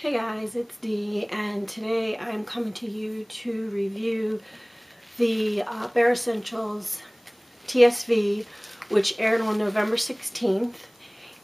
Hey guys, it's Dee and today I'm coming to you to review the uh, Bare Escentuals TSV which aired on November 16th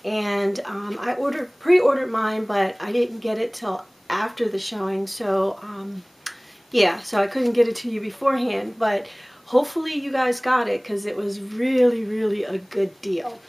and um, I ordered pre-ordered mine but I didn't get it till after the showing so um, yeah so I couldn't get it to you beforehand but hopefully you guys got it because it was really really a good deal.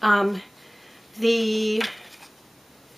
Um, the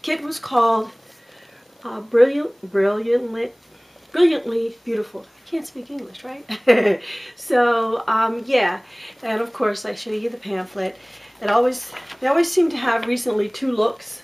kit was called uh, Brilliant, Brilliantly, Brilliantly Beautiful. I can't speak English, right? so, um, yeah, and of course I show you the pamphlet. It always, they always seem to have recently two looks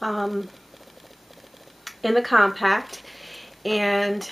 um, in the compact. And,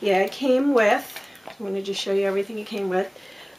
yeah, it came with, I'm going to just show you everything it came with.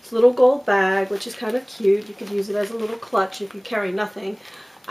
This little gold bag, which is kind of cute. You could use it as a little clutch if you carry nothing.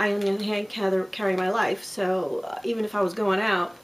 I, on the other hand, carry my life, so uh, even if I was going out,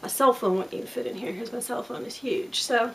my cell phone wouldn't even fit in here. because my cell phone. is huge. So,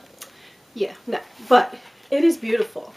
yeah, no. But it is beautiful.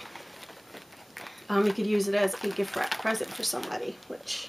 Um, you could use it as a gift wrap present for somebody, which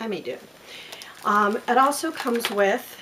I may do. Um, it also comes with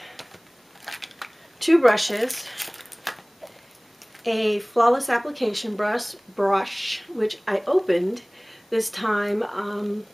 two brushes, a flawless application brush, brush which I opened this time um,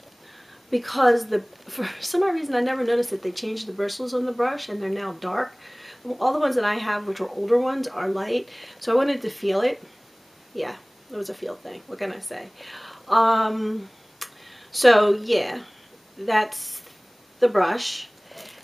because the for some odd reason I never noticed that they changed the bristles on the brush and they're now dark. All the ones that I have, which are older ones, are light. So I wanted to feel it. Yeah, it was a feel thing. What can I say? Um, so yeah, that's the brush.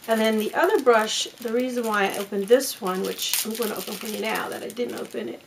And then the other brush, the reason why I opened this one, which I'm going to open for you now that I didn't open it,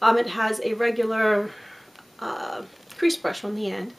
um, it has a regular uh, crease brush on the end.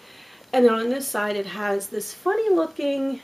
And then on this side it has this funny looking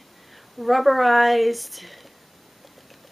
rubberized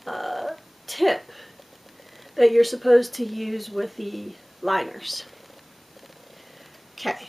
uh, tip that you're supposed to use with the liners. Okay.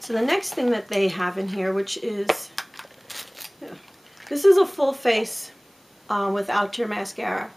So the next thing that they have in here, which is, yeah, this is a full face uh, without your mascara.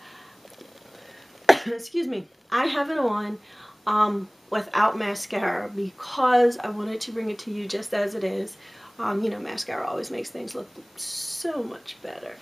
Excuse me. I have it on. Um, without mascara because I wanted to bring it to you just as it is. Um, you know, mascara always makes things look so much better.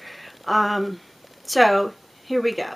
Um, so, here we go.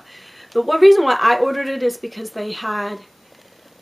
The one reason why I ordered it is because they had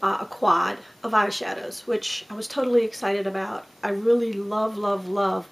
uh, a quad of eyeshadows, which I was totally excited about. I really love, love, love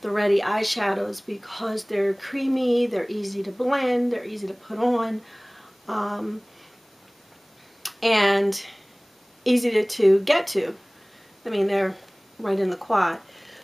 the Ready eyeshadows because they're creamy, they're easy to blend, they're easy to put on. Um, and easy to, to get to. I mean, they're right in the quad.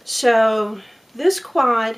So this quad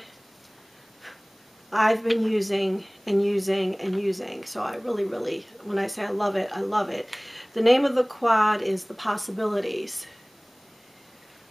I've been using and using and using. So I really, really, when I say I love it, I love it. The name of the quad is The Possibilities.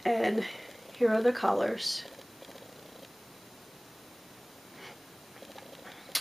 And here are the colors.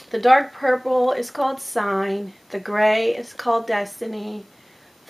The dark purple is called Sign. The gray is called Destiny.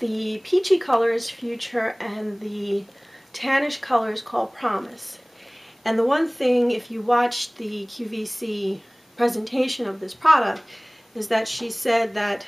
The peachy color is Future and the tannish color is called Promise. And the one thing, if you watched the QVC presentation of this product, is that she said that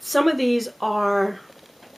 some of these are,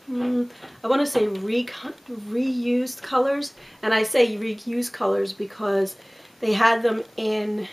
mm, I want to say re reused colors. And I say reused colors because they had them in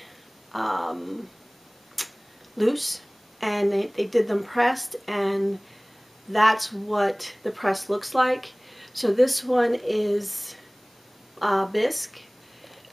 um, loose and they, they did them pressed and that's what the press looks like. So this one is uh, bisque,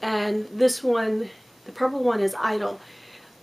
and this one, the purple one is idle.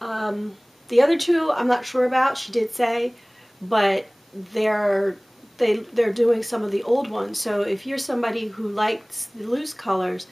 Um, the other two I'm not sure about, she did say, but they're they they're doing some of the old ones. So if you're somebody who likes the loose colors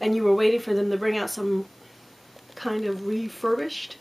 and you were waiting for them to bring out some kind of refurbished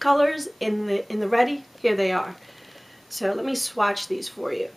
colors in the in the ready, here they are. So let me swatch these for you.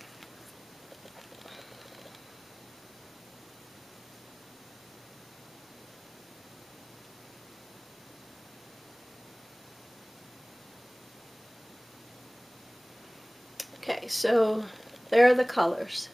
Okay, so there are the colors.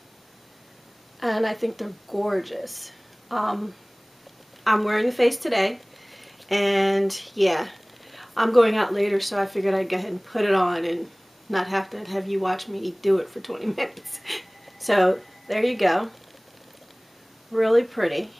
And I think they're gorgeous. Um, I'm wearing the face today. And yeah, I'm going out later, so I figured I'd go ahead and put it on and not have to have you watch me do it for 20 minutes. So there you go. Really pretty.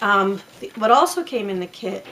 Um, what also came in the kit,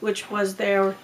which was their,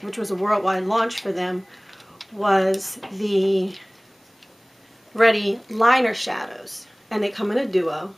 which was a worldwide launch for them, was the Ready liner shadows, and they come in a duo.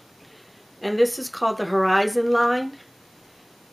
And this is called the Horizon line,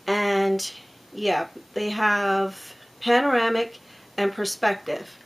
and yeah, they have panoramic and perspective.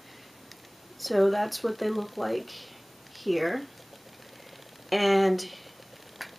So that's what they look like here. And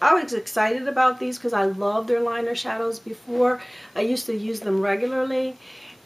I was excited about these because I love their liner shadows before. I used to use them regularly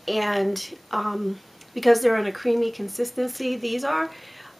and um, because they're in a creamy consistency, these are,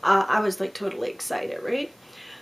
uh, I was like totally excited, right?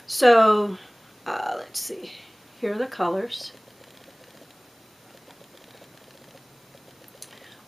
So uh, let's see, here are the colors.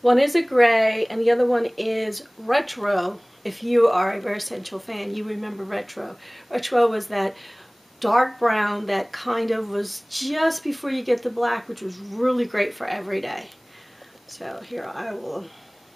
One is a gray and the other one is retro. If you are a Escentual fan, you remember retro. Retro was that dark brown that kind of was just before you get the black, which was really great for every day. So here I will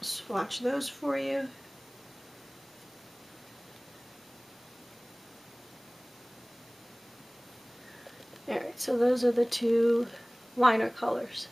swatch those for you. Alright, so those are the two liner colors.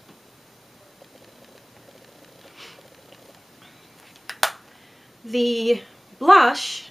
The blush,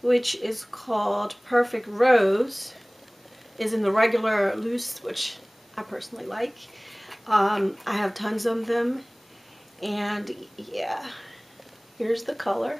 which is called Perfect Rose, is in the regular loose, which I personally like. Um, I have tons of them, and yeah, here's the color.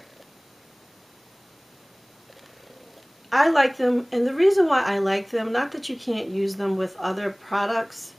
I like them, and the reason why I like them, not that you can't use them with other products,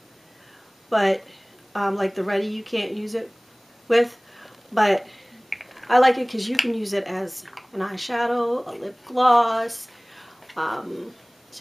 but um, like the Ready you can't use it with, but I like it because you can use it as an eyeshadow, a lip gloss, um,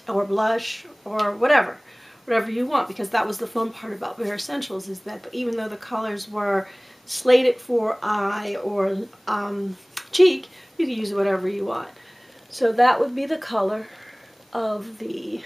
or blush, or whatever. Whatever you want, because that was the fun part about Bare Escentuals is that even though the colors were slated for eye or um, cheek, you can use whatever you want. So that would be the color of the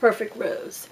Perfect Rose.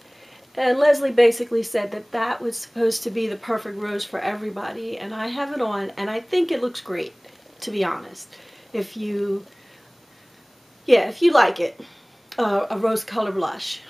And Leslie basically said that that was supposed to be the perfect rose for everybody. And I have it on, and I think it looks great, to be honest. If you, yeah, if you like it, uh, a rose color blush.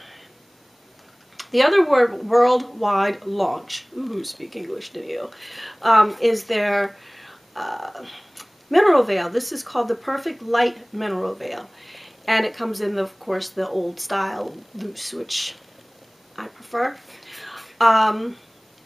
The other word, worldwide launch, ooh, speak English to you, um, is their uh, mineral veil. This is called the Perfect Light Mineral Veil. And it comes in, the, of course, the old style loose, which I prefer. Um,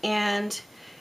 and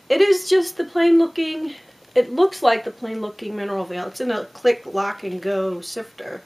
it is just the plain looking, it looks like the plain looking mineral veil. It's in a click, lock, and go sifter.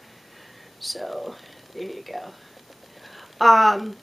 So, there you go. Um,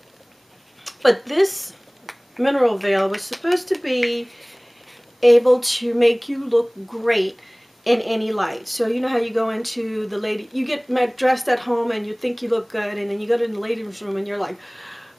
but this mineral veil was supposed to be able to make you look great in any light. So you know how you go into the lady, you get dressed at home and you think you look good and then you go to the ladies room and you're like,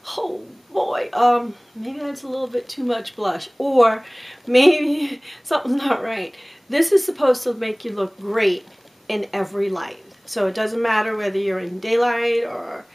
oh boy, um, maybe that's a little bit too much blush or maybe something's not right. This is supposed to make you look great in every light. So it doesn't matter whether you're in daylight or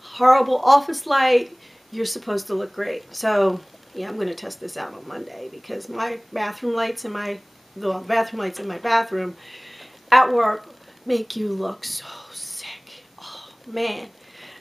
horrible office light, you're supposed to look great. So yeah, I'm going to test this out on Monday because my bathroom lights in my the bathroom lights in my bathroom at work make you look so sick. Oh man.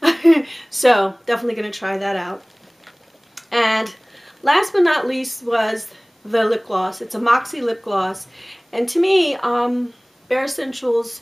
so definitely going to try that out. And last but not least was the lip gloss. It's a Moxie lip gloss. And to me, um, Bare Escentuals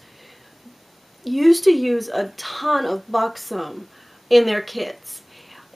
used to use a ton of Buxom in their kits.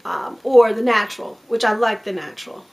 Um, or the natural, which I like the natural.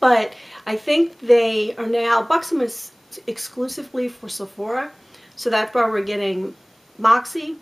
But I think they are now, Buxom is exclusively for Sephora. So that's why we're getting Moxie.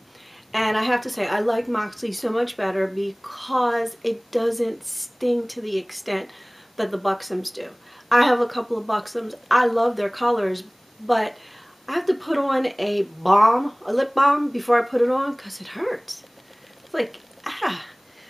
And I have to say, I like Moxie so much better because it doesn't sting to the extent that the Buxoms do. I have a couple of Buxoms. I love their colors, but I have to put on a balm, a lip balm, before I put it on because it hurts. It's like, ah.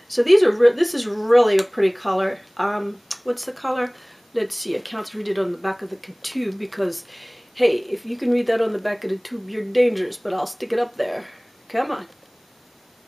So these are, this is really a pretty color. Um, what's the color? Let's see, I can't read it on the back of the tube because, hey, if you can read that on the back of the tube, you're dangerous, but I'll stick it up there. Come on.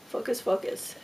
Focus, focus.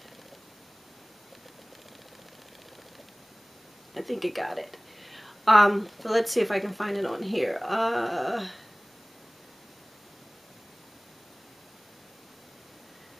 I think it got it. Um, let's see if I can find it on here. Uh,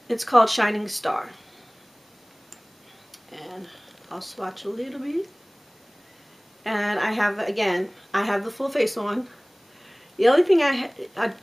it's called Shining Star. And I'll swatch a little bit. And I have, again, I have the full face on. The only thing I, I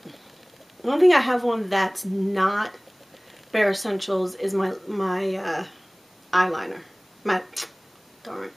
one thing I have on that's not Bare Escentuals is my, my uh, eyeliner. My, darn,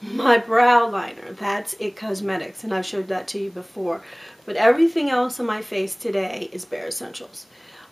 my brow liner. That's It Cosmetics, and I've showed that to you before. But everything else on my face today is Bare Escentuals.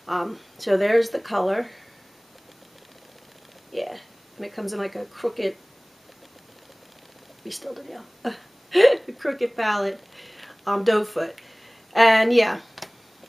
Um, so there's the color. Yeah, and it comes in like a crooked, be still Danielle, a crooked palette, um, doe foot. And yeah,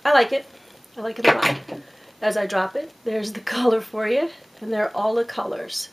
I like it. I like it a lot. As I drop it, there's the color for you, and they're all the colors.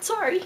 Sorry.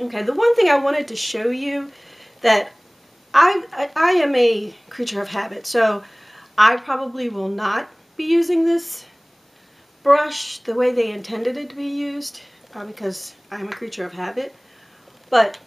Okay, the one thing I wanted to show you that I, I, I am a creature of habit, so I probably will not be using this brush the way they intended it to be used, probably because I'm a creature of habit. But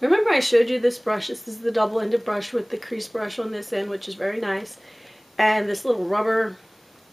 remember I showed you this brush, this is the double-ended brush with the crease brush on this end, which is very nice. And this little rubber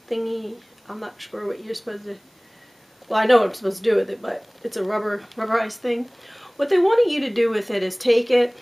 thingy, I'm not sure what you're supposed to, well I know what I'm supposed to do with it, but it's a rubber, rubberized thing. What they wanted you to do with it is take it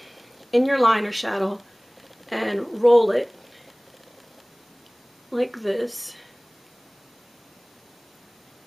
in your liner shadow and roll it like this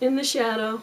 in the shadow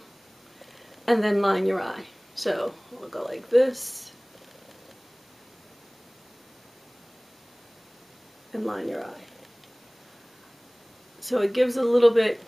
and then line your eye. So we'll go like this and line your eye. So it gives a little bit,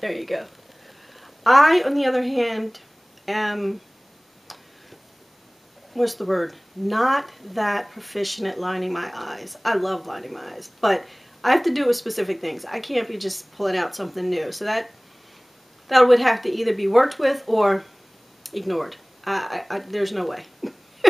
there you go. I, on the other hand, am, what's the word, not that proficient at lining my eyes. I love lining my eyes, but I have to do it with specific things. I can't be just pulling out something new. So that that would have to either be worked with or ignored. I, I, I there's no way.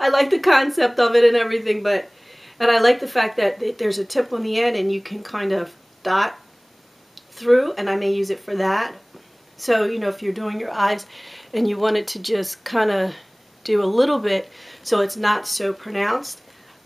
I like the concept of it and everything, but and I like the fact that there's a tip on the end and you can kind of dot through, and I may use it for that. So, you know, if you're doing your eyes and you want it to just kind of do a little bit so it's not so pronounced,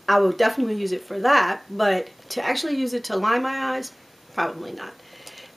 I will definitely use it for that, but to actually use it to line my eyes, probably not.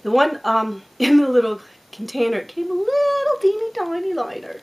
The one um, in the little container came a little teeny tiny liner.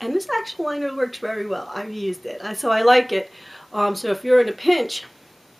And this actual liner works very well. I've used it, so I like it. Um, so if you're in a pinch,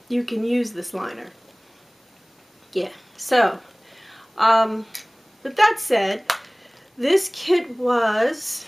you can use this liner. Yeah, so, um, with that said, this kit was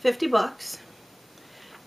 50 bucks.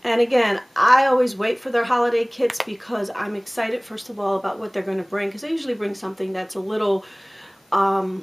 And again, I always wait for their holiday kits because I'm excited, first of all, about what they're going to bring. Because they usually bring something that's a little, um,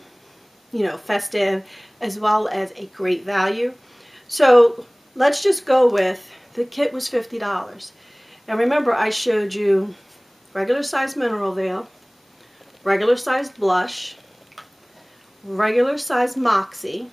you know, festive, as well as a great value. So let's just go with, the kit was $50. And remember, I showed you regular size mineral veil, regular sized blush, regular size Moxie,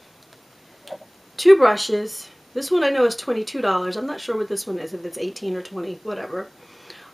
two brushes, this one I know is $22. I'm not sure what this one is, if it's 18 or 20, whatever.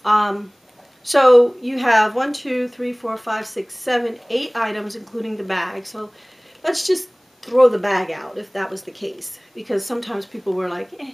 Um, so you have one, two, three, four, five, six, seven, eight items, including the bag. So let's just throw the bag out if that was the case. Because sometimes people were like, eh,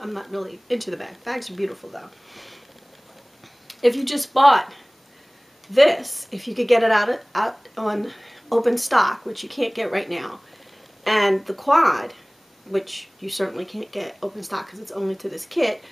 I'm not really into the bag. Bags are beautiful though. If you just bought this, if you could get it out, out on open stock, which you can't get right now, and the quad, which you certainly can't get open stock because it's only to this kit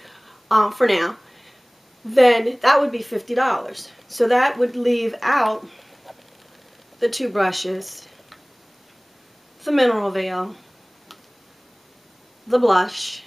um, for now, then that would be $50. So that would leave out the two brushes, the mineral veil, the blush,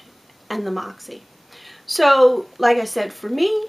and the Moxie. So, like I said, for me,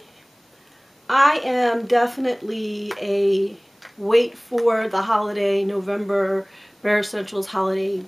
I am definitely a wait for the holiday, November, Bare Escentuals holiday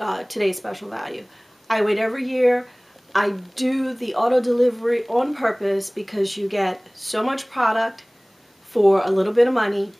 uh, today's special value. I wait every year. I do the auto delivery on purpose because you get so much product for a little bit of money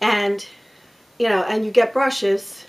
and you know and you get brushes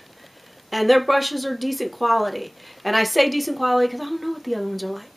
and their brushes are decent quality. And I say decent quality because I don't know what the other ones are like.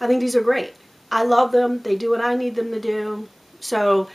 I think these are great. I love them. They do what I need them to do. So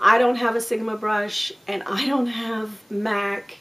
I don't have a Sigma brush and I don't have MAC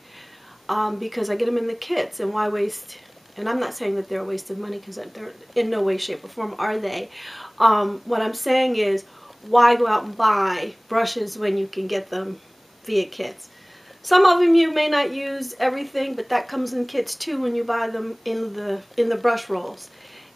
um, because I get them in the kits and why waste and I'm not saying that they're a waste of money because they're in no way shape or form are they. Um, what I'm saying is why go out and buy brushes when you can get them via kits Some of them you may not use everything, but that comes in kits too when you buy them in the in the brush rolls.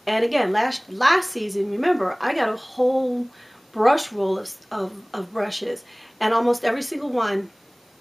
And again, last last season, remember, I got a whole brush roll of, of, of brushes, and almost every single one,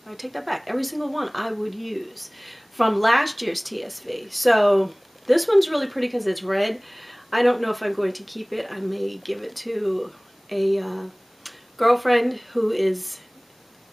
I take that back, every single one I would use from last year's TSV. So this one's really pretty because it's red. I don't know if I'm going to keep it. I may give it to a uh, girlfriend who is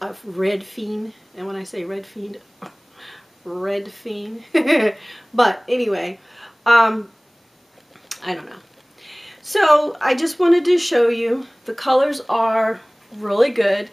a red fiend. And when I say red fiend, red fiend. but anyway, um, I don't know. So I just wanted to show you the colors are really good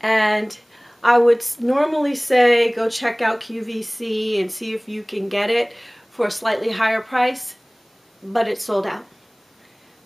and I would normally say go check out QVC and see if you can get it for a slightly higher price but it's sold out.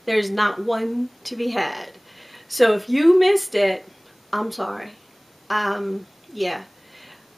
There's not one to be had. So if you missed it, I'm sorry. Um, yeah.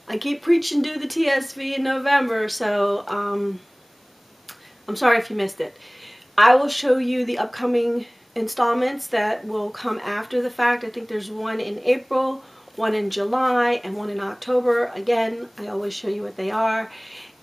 I keep preaching do the TSV in November, so um, I'm sorry if you missed it. I will show you the upcoming installments that will come after the fact. I think there's one in April, one in July, and one in October. Again, I always show you what they are.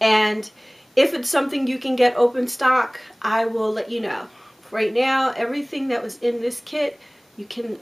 And if it's something you can get open stock, I will let you know. Right now, everything that was in this kit, you can,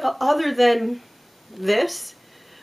other than this,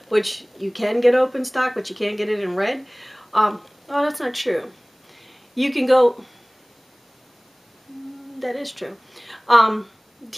which you can get open stock, but you can't get it in red. Um, oh, that's not true. You can go, mm, that is true. Um,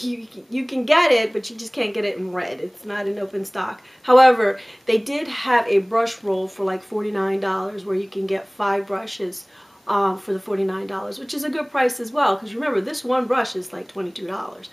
you, you can get it, but you just can't get it in red. It's not in open stock. However, they did have a brush roll for like $49 where you can get five brushes uh, for the $49, which is a good price as well. Because remember, this one brush is like $22.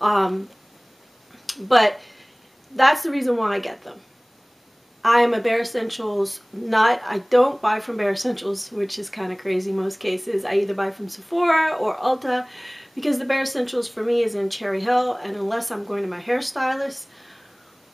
Um, but that's the reason why I get them. I am a Bare Escentuals nut. I don't buy from Bare Escentuals, which is kind of crazy most cases. I either buy from Sephora or Ulta because the Bare Escentuals for me is in Cherry Hill and unless I'm going to my hairstylist,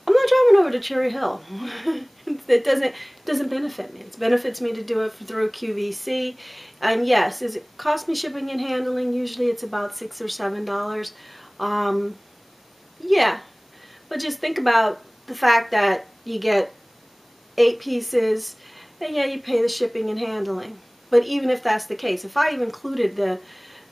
I'm not driving over to Cherry Hill. it doesn't doesn't benefit me. It benefits me to do it through QVC. And yes, is it cost me shipping and handling? Usually it's about six or seven dollars. Um, yeah, but just think about the fact that you get eight pieces, and yeah, you pay the shipping and handling. But even if that's the case, if I even included the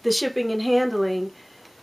the shipping and handling,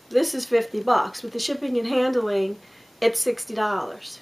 this is 50 bucks. With the shipping and handling, it's $60.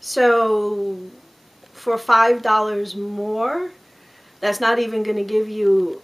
So for $5 more, that's not even going to give you,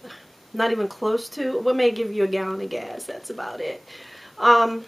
not even close to, what may give you a gallon of gas. That's about it. Um,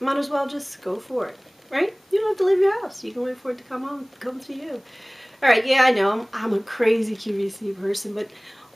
might as well just go for it, right? You don't have to leave your house. You can wait for it to come on, come to you. All right, yeah, I know I'm a crazy QVC person, but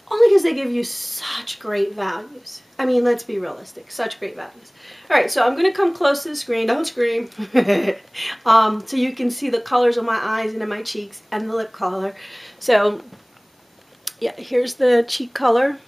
only because they give you such great values. I mean, let's be realistic. Such great values. All right, so I'm going to come close to the screen. Don't scream. um, so you can see the colors on my eyes and in my cheeks and the lip color. So, yeah, here's the cheek color.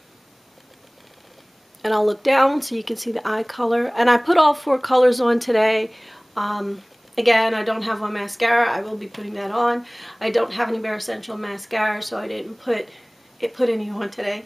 And I'll look down so you can see the eye color. And I put all four colors on today. Um, again, I don't have one mascara. I will be putting that on. I don't have any Bare Escentual mascara, so I didn't put it put any on today.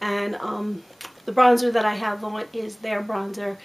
And um, the bronzer that I have on is their bronzer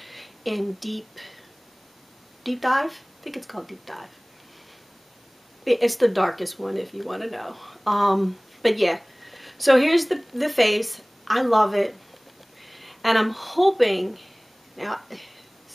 in Deep, Deep Dive? I think it's called Deep Dive. It's the darkest one if you want to know. Um, but yeah, so here's the, the face. I love it. And I'm hoping, now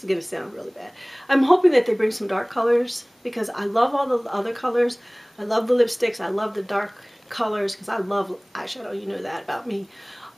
is going to sound really bad. I'm hoping that they bring some dark colors because I love all the other colors. I love the lipsticks. I love the dark colors because I love eyeshadow. You know that about me.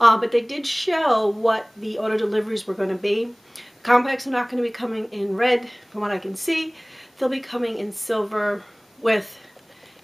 Uh, but they did show what the auto deliveries were going to be. Compacts are not going to be coming in red from what I can see. They'll be coming in silver with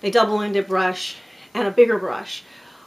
a double-ended brush and a bigger brush.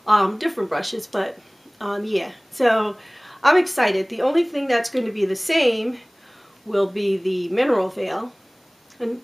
Um, different brushes, but um, yeah. So I'm excited. The only thing that's going to be the same will be the mineral veil. And,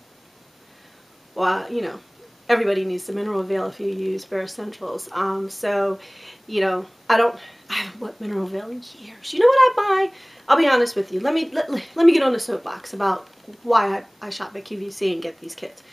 well, you know, everybody needs the mineral veil if you use Bare Escentuals. Um, so, you know, I don't, I haven't bought mineral veil in years. You know what I buy? I'll be honest with you. Let me, let, let me get on the soapbox about why I, I shop at QVC and get these kits.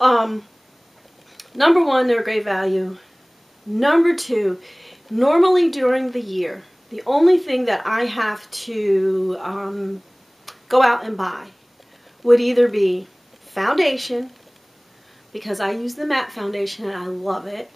Um, number one, they're great value. Number two, normally during the year, the only thing that I have to um, go out and buy would either be foundation, because I use the matte foundation and I love it,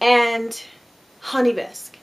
and Honey Bisque.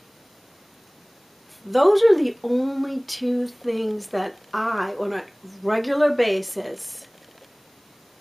Those are the only two things that I, on a regular basis,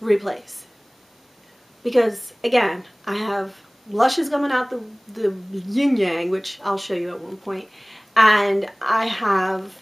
replace. Because, again, I have blushes coming out the, the yin yang, which I'll show you at one point, and I have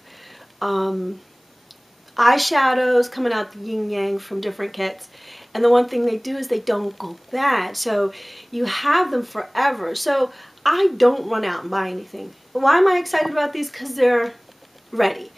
um, eyeshadows coming out the yin yang from different kits. And the one thing they do is they don't go bad. So you have them forever. So I don't run out and buy anything. Why am I excited about these? Because they're ready.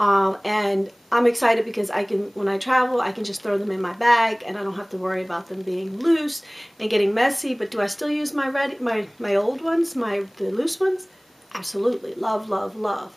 Um, and I'm excited because I can, when I travel, I can just throw them in my bag and I don't have to worry about them being loose and getting messy. But do I still use my ready, my, my old ones, my the loose ones? Absolutely. Love, love, love.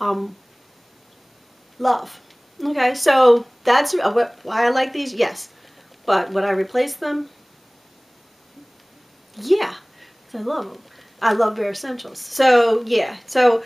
Um, love. Okay, so that's why I like these. Yes. But would I replace them? Yeah. I love them. I love Bare Escentuals. So, yeah. So,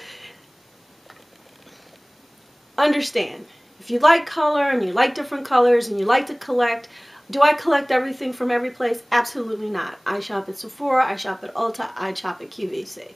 understand. If you like color and you like different colors and you like to collect, do I collect everything from every place? Absolutely not. I shop at Sephora, I shop at Ulta, I shop at QVC.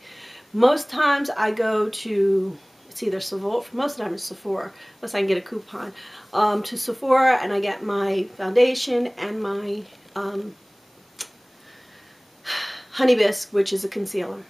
Most times I go to, it's either Sephora, most of the time it's Sephora, unless I can get a coupon, um, to Sephora and I get my foundation and my um, Honey Bisque, which is a concealer.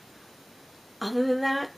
Other than that,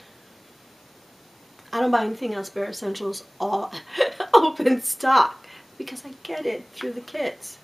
I don't buy anything else Bare Escentuals all open stock because I get it through the kits.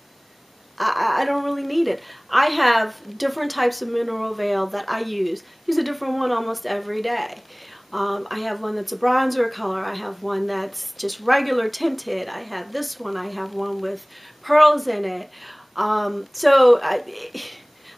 I, I don't really need it. I have different types of mineral veil that I use. Use a different one almost every day. Um, I have one that's a bronzer color. I have one that's just regular tinted. I have this one. I have one with pearls in it. Um, so I,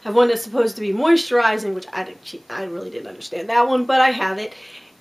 have one that's supposed to be moisturizing, which I, I really didn't understand that one, but I have it.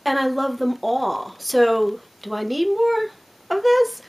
And I love them all. So do I need more of this?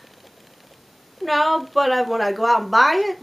No, but I, when I go out and buy it,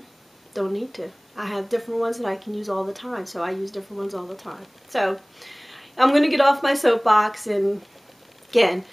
don't need to. I have different ones that I can use all the time, so I use different ones all the time. So I'm going to get off my soapbox and again,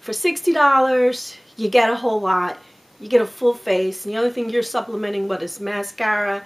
for $60, you get a whole lot. You get a full face, and the only thing you're supplementing what is mascara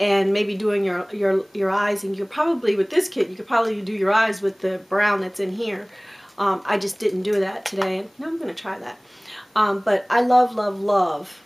and maybe doing your, your, your eyes. And you're probably, with this kit, you could probably do your eyes with the brown that's in here. Um, I just didn't do that today. No, I'm going to try that. Um, but I love, love, love,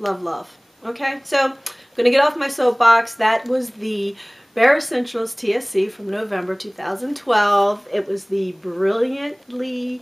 love, love. Okay, so I'm going to get off my soapbox. That was the Bare Escentuals TSV from November 2012. It was the brilliantly,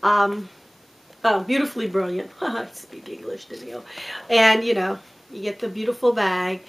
um, oh, beautifully brilliant. I speak English, you? And, you know, you get the beautiful bag.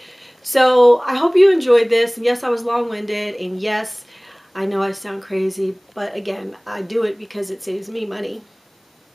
So I hope you enjoyed this. And yes, I was long-winded. And yes, I know I sound crazy. But again, I do it because it saves me money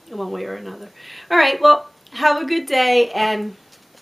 in one way or another. All right, well, have a good day. And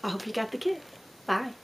I hope you got the kit. Bye.